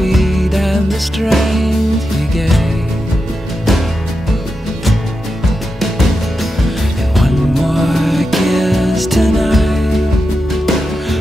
speed and the strength he gave. And one more kiss tonight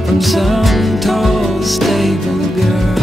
from some tall stable girl.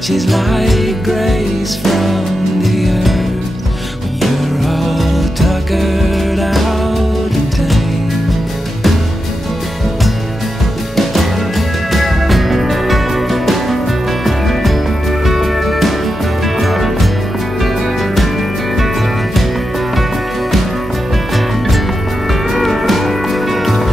She's like grace from.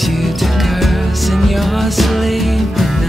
to curse girls in your sleep.